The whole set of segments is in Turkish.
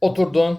Oturdun,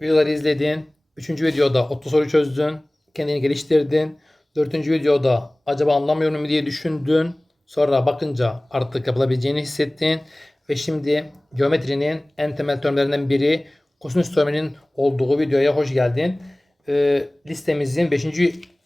videoları izledin. Üçüncü videoda 30 soru çözdün. Kendini geliştirdin. Dördüncü videoda acaba anlamıyorum mu diye düşündün. Sonra bakınca artık yapılabileceğini hissettin. Ve şimdi geometrinin en temel terimlerinden biri kosinüs teoreminin olduğu videoya hoş geldin. Ee, listemizin 5.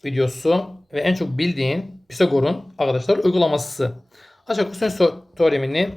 videosu ve en çok bildiğin Pisagor'un arkadaşlar uygulaması. Aşağı kosinüs teoremini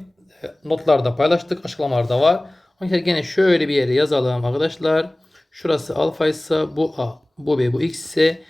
e, notlarda paylaştık. Açıklamalarda var. İçin gene şöyle bir yere yazalım arkadaşlar. Şurası alfa ise bu a, bu b, bu x ise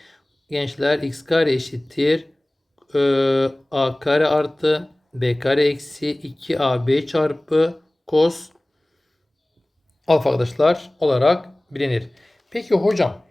gençler x kare eşittir e, a kare artı b kare eksi 2ab çarpı cos alfa arkadaşlar olarak bilinir. Peki hocam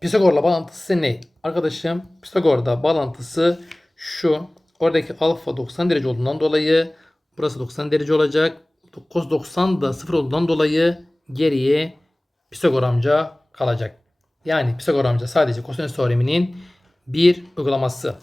Pisagor'la bağlantısı ne? Arkadaşım Pisagor'da bağlantısı şu. Oradaki alfa 90 derece olduğundan dolayı burası 90 derece olacak. Cos 90 da 0 olduğundan dolayı geriye Pisagor amca kalacak. Yani Pisagor amca sadece kosinüs teoreminin bir uygulaması.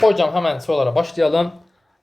Hocam hemen sorulara başlayalım.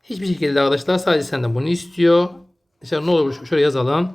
Hiçbir şekilde arkadaşlar sadece senden bunu istiyor. İşte ne olur şöyle yazalım.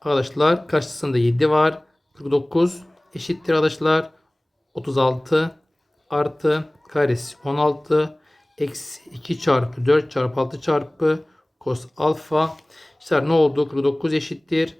Arkadaşlar karşısında 7 var. 49 eşittir arkadaşlar. 36 artı karesi 16 eksi 2 çarpı 4 çarpı 6 çarpı cos alfa. İşte ne oldu? 49 eşittir.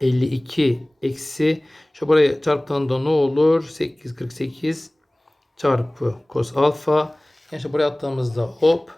52 eksi şu buraya çarptığında ne olur? 8 48 çarpı cos alfa. Yani buraya attığımızda hop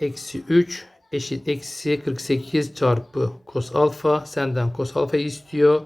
eksi 3 eşit eksi 48 çarpı cos alfa. Senden cos alfayı istiyor.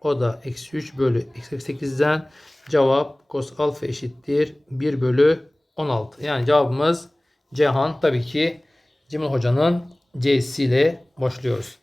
O da eksi 3 bölü eksi 48'den cevap cos alfa eşittir 1 bölü 16. Yani cevabımız Cihan tabii ki Cemil Hoca'nın C'si ile başlıyoruz.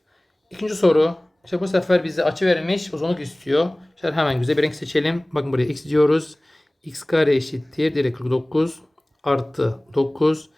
İkinci soru. İşte bu sefer bize açı vermiş. Uzunluk istiyor. İşte hemen güzel bir renk seçelim. Bakın buraya x diyoruz. x kare eşittir. Direkt 49 artı 9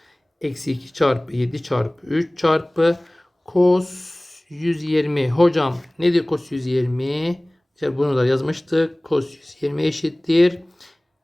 eksi 2 çarpı 7 çarpı 3 çarpı cos 120. Hocam nedir cos 120? İşte bunu da yazmıştık. Cos 120 eşittir.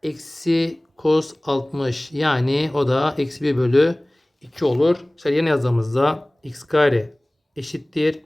Eksi cos 60. Yani o da eksi 1 bölü 2 olur. İşte yerine yazdığımızda x kare eşittir.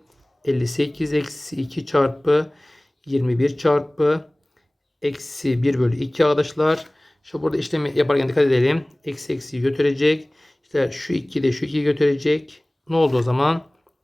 58 eksi 2 çarpı 21 çarpı eksi 1 bölü 2 arkadaşlar. Şu burada işlemi yaparken dikkat edelim. Eksi eksiyi götürecek. İşte şu 2 de şu 2'yi götürecek. Ne oldu o zaman?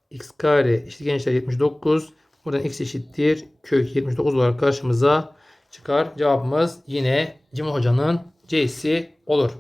x kare eşit gençler 79. Buradan x eşittir. Kök 79 olarak karşımıza çıkar. Cevabımız yine Cemil Hoca'nın C'si olur.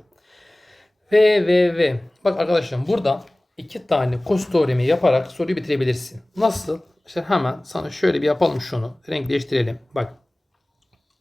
Ve ve ve. Bak arkadaşlar burada iki tane kos teoremi yaparak soruyu bitirebilirsin. Nasıl? İşte hemen sana şöyle bir yapalım şunu. Renk değiştirelim. Bak.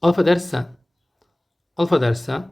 Alfa dersen alfa dersen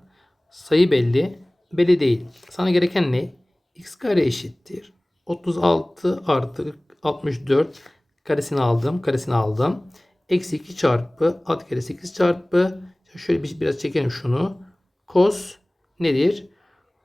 sayı belli belli değil. Sana gereken ne? x kare eşittir. 36 artı 64 karesini aldım. Karesini aldım. Eksi 2 çarpı 6 kere 8 çarpı şöyle bir, biraz çekelim şunu. Cos nedir?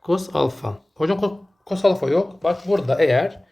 Cos alfa. Hocam cos, alfa yok. Bak burada eğer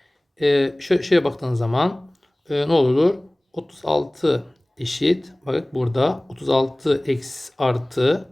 e, şöyle, şöyle baktığın zaman e, ne olur? 36 eşit. Bak burada 36 eksi artı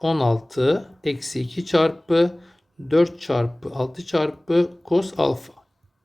16 eksi 2 çarpı 4 çarpı 6 çarpı cos alfa.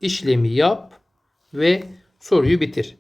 İşlemi yap ve soruyu bitir.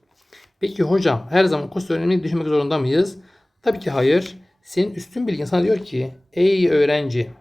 Peki hocam her zaman cos teoremini düşünmek zorunda mıyız? Tabii ki hayır. Senin üstün bilgin sana diyor ki ey öğrenci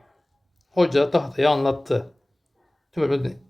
hoca tahtaya anlattı.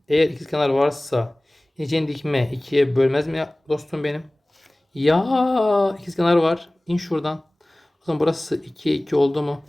Eğer ikizkenar varsa ineceğin dikme ikiye bölmez mi dostum benim? Ya ikizkenar var. İn şuradan. O zaman burası 2'ye 2 oldu mu?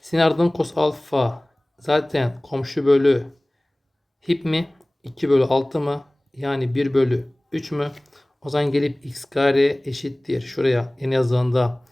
Senin aradığın cos alfa zaten komşu bölü hip mi? 2 bölü 6 mı? Yani 1 bölü 3 mü? O zaman gelip x kare eşittir. Şuraya yeni yazdığında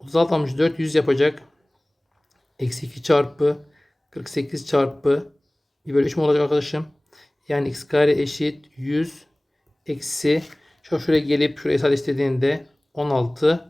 36 64 100 yapacak. Eksi 2 çarpı 48 çarpı 1 bölü 3 mü olacak arkadaşım? Yani x kare eşit 100 eksi şu şuraya gelip şuraya sadeleştirdiğinde 16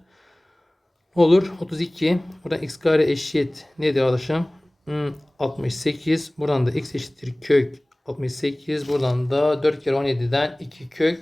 olur. 32. Buradan x kare eşit neydi arkadaşım? Hmm, 68. Buradan da x eşittir kök 68. Buradan da 4 kere 17'den 2 kök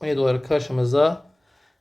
17 olarak karşımıza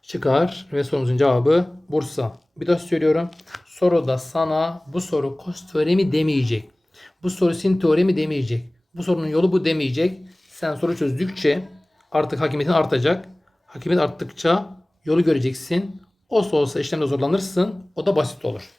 çıkar. Ve sorumuzun cevabı Bursa. Bir daha söylüyorum. Soruda sana bu soru kos teoremi demeyecek. Bu soru sin teoremi demeyecek. Bu sorunun yolu bu demeyecek. Sen soru çözdükçe artık hakimiyetin artacak. Hakimiyet arttıkça yolu göreceksin. Olsa olsa işlemde zorlanırsın. O da basit olur.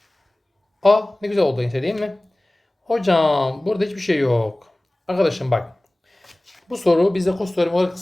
Aa ne güzel oldu gençler değil mi? Hocam burada hiçbir şey yok. Arkadaşım bak. Bu soru bize kos teoremi olarak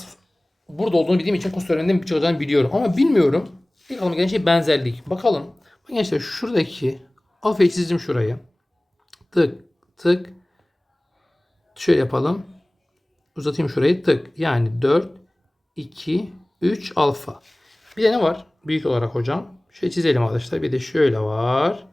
burada olduğunu bildiğim için kos teoreminden çıkacağını biliyorum. Ama bilmiyorum. İlk aklıma gelen şey benzerlik. Bakalım. Bak gençler şuradaki alfayı çizdim şurayı. Tık tık. Şöyle yapalım. Uzatayım şurayı tık. Yani 4, 2, 3 alfa. Bir de ne var? Büyük olarak hocam. Şöyle çizelim arkadaşlar. Bir de şöyle var.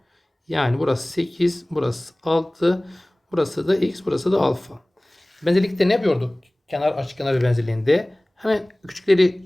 Yani burası 8, burası 6, burası da x, burası da alfa. Benzerlikte ne yapıyorduk? Kenar açık kenar ve benzerliğinde. Hemen küçükleri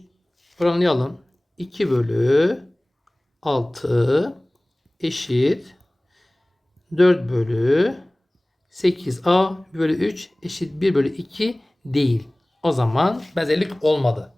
oranlayalım. 2 bölü 6 eşit 4 bölü 8a bölü 3 eşit 1 bölü 2 değil. O zaman benzerlik olmadı.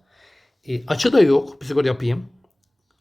E, açı da yok. Pisagor yapayım.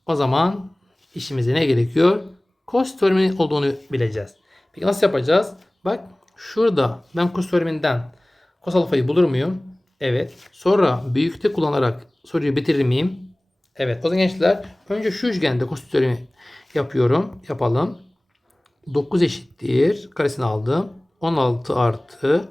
O zaman işimize ne gerekiyor? Kos teoreminin olduğunu bileceğiz. Peki nasıl yapacağız? Bak şurada ben kos teoreminden kos alfayı bulur muyum? Evet. Sonra büyükte kullanarak soruyu bitirir miyim? Evet. O zaman gençler önce şu üçgende kos teoremi yapıyorum. Yapalım. 9 eşittir. Karesini aldım. 16 artı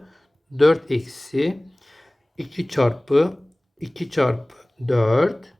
4 eksi 2 çarpı 2 çarpı 4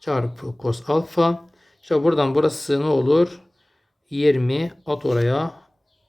çarpı kos alfa. İşte buradan burası ne olur? 20 at oraya.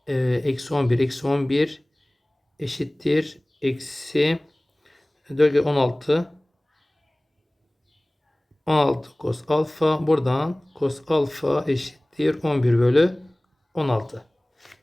Ee, eksi 11 eksi 11 eşittir. Eksi 4 16 16 kos alfa. Buradan kos alfa eşittir 11 bölü 16.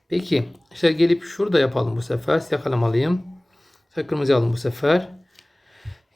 Peki işte gelip şurada yapalım bu sefer. Alayım. Siyah kırmızı alalım bu sefer.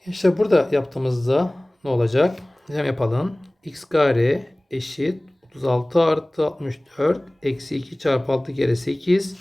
İşte burada yaptığımızda ne olacak? Hem yapalım. x kare eşit 36 artı 64 eksi 2 çarpı 6 kere 8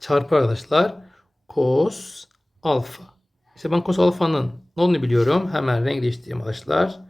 çarpı arkadaşlar cos alfa. İşte ben cos alfanın ne olduğunu biliyorum. Hemen renk değiştireyim arkadaşlar.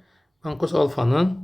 Ben cos alfanın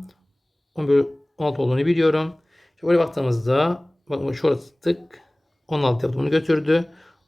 11, 16 olduğunu biliyorum. İşte buraya baktığımızda bakın şurası tık 16 yaptı bunu götürdü.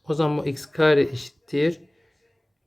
O zaman bu x kare eşittir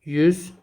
100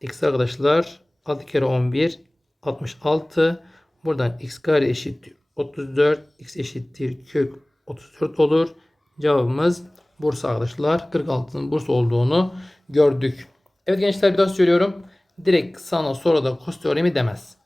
x arkadaşlar 6 kere 11 66. Buradan x kare eşittir 34. x eşittir kök 34 olur. Cevabımız Bursa arkadaşlar. 46'nın Bursa olduğunu gördük. Evet gençler bir daha söylüyorum. Direkt sana sonra da kos teoremi demez.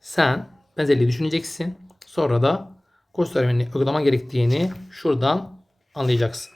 Sen benzerliği düşüneceksin. Sonra da kos teoremini uygulaman gerektiğini şuradan anlayacaksın.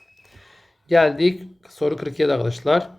Geldik soru 47 arkadaşlar.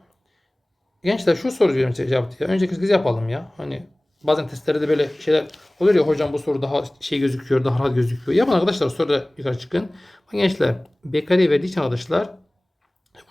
Gençler şu soru diyorum cevap diye. Önce kız yapalım ya. Hani bazen testlerde de böyle şeyler oluyor ya hocam bu soru daha şey gözüküyor, daha rahat gözüküyor. Yapın arkadaşlar soruda yukarı çıkın. Gençler B kareyi verdiği için arkadaşlar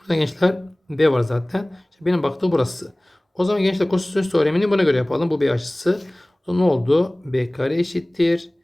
burada gençler B var zaten. İşte benim baktığım burası. O zaman gençler kosinüs teoremini buna göre yapalım. Bu B açısı. O ne oldu? B kare eşittir.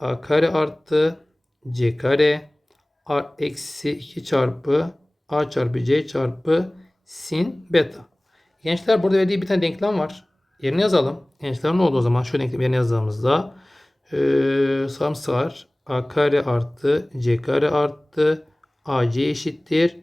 A kare artı C kare A eksi 2 çarpı A çarpı C çarpı sin beta. Gençler burada verdiği bir tane denklem var. Yerine yazalım. Gençler ne oldu o zaman? Şu denklemi yerine yazdığımızda ee, samsar a kare artı c kare artı ac eşittir.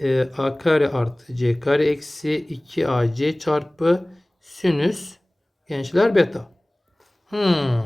E, a kare artı c kare eksi 2ac çarpı sinüs gençler beta. Hmm.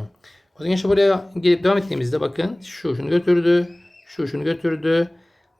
O zaman gençler buraya gelip devam ettiğimizde bakın şu şunu götürdü. Şu şunu götürdü.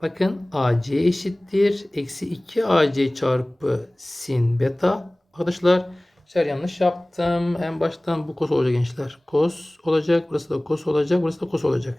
Bakın AC eşittir. Eksi 2 AC çarpı sin beta. Arkadaşlar şer yanlış yaptım. En baştan bu kos olacak gençler. Kos olacak. Burası da kos olacak. Burası da kos olacak.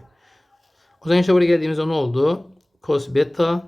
O zaman işte buraya geldiğimizde ne oldu? Kos beta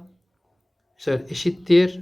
şer eşittir.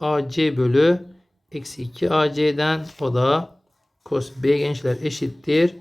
AC bölü eksi 2 AC'den o da kos B gençler eşittir.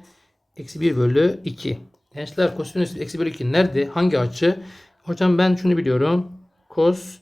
Eksi 1 bölü 2. Gençler kosinüs eksi bölü 2 nerede? Hangi açı? Hocam ben şunu biliyorum. Cos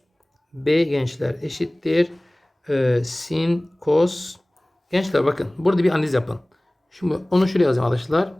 B gençler eşittir. E, sin cos. Gençler bakın burada bir analiz yapın. Şimdi onu şuraya yazayım arkadaşlar.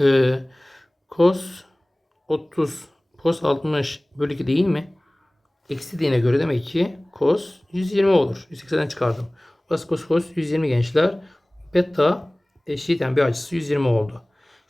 E, cos 30 cos 60 bölü 2 değil mi? Eksi dediğine göre demek ki cos 120 olur. 180'den çıkardım. Burası cos cos 120 gençler. Beta eşit yani bir açısı 120 oldu.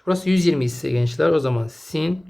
Burası 120 ise gençler o zaman sin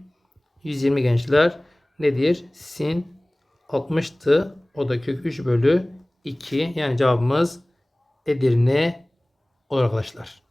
120 gençler nedir? Sin 60'tı. O da kök 3 bölü 2. Yani cevabımız Edirne olur arkadaşlar.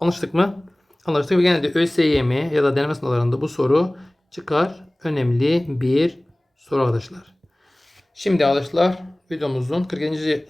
Anlaştık mı? Anlaştık. Ve genelde ÖSYM ya da deneme sınavlarında bu soru çıkar. Önemli bir soru arkadaşlar. Şimdi arkadaşlar videomuzun 40.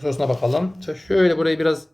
sorusuna bakalım. Şöyle burayı biraz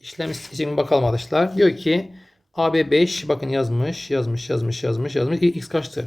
işlem için bakalım arkadaşlar. Diyor ki AB 5 bakın yazmış yazmış yazmış yazmış yazmış. X kaçtır?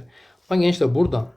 Bakın gençler buradan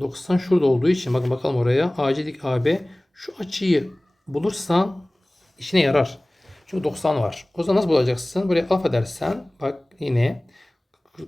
90 şurada olduğu için bakın bakalım oraya. AC dik AB şu açıyı bulursan işine yarar. Çünkü 90 var. O zaman nasıl bulacaksın? Buraya alfa dersen bak yine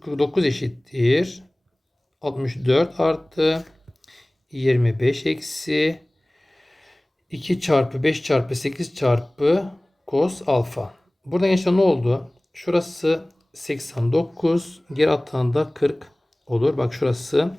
49 eşittir 64 artı 25 eksi 2 çarpı 5 çarpı 8 çarpı cos alfa. Burada gençler ne oldu? Şurası 89. Geri attığında 40 olur. Bak şurası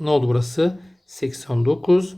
ne oldu burası? 89.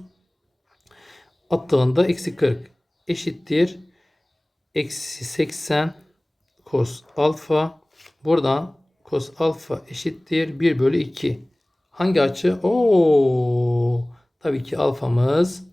Attığında eksi 40 eşittir. Eksi 80 cos alfa. Buradan cos alfa eşittir 1 bölü 2. Hangi açı? Oo, tabii ki alfamız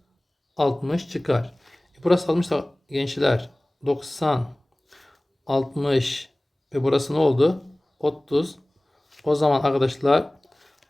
60 çıkar. E burası 60 da gençler 90 60 ve burası ne oldu? 30. O zaman arkadaşlar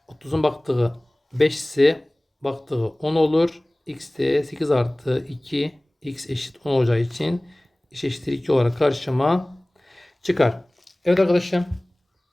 30'un baktığı 5 ise baktığı 10 olur. X de 8 artı 2 x eşit 10 olacağı için x eşittir 2 olarak karşıma çıkar. Evet arkadaşım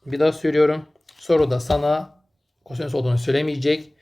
bir daha söylüyorum. Soruda sana kosinüs olduğunu söylemeyecek.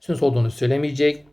Sinüs olduğunu söylemeyecek.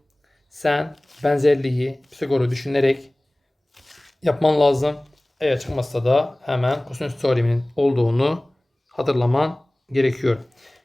Sen benzerliği Pisagor'u düşünerek yapman lazım. Eğer çıkmazsa da hemen kosinüs teoreminin olduğunu hatırlaman gerekiyor.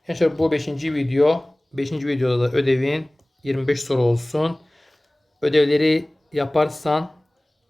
Gençler bu 5. video. 5. videoda da ödevin 25 soru olsun. Ödevleri yaparsan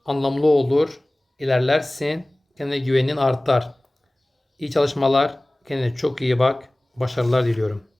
anlamlı olur. ilerlersin. Kendine güvenin artar. İyi çalışmalar. Kendine çok iyi bak. Başarılar diliyorum.